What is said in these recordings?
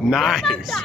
Nice.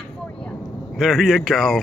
There you go.